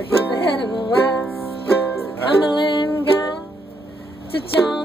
I'm the head of a wise, the Cumberland guy to John.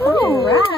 Oh, All right.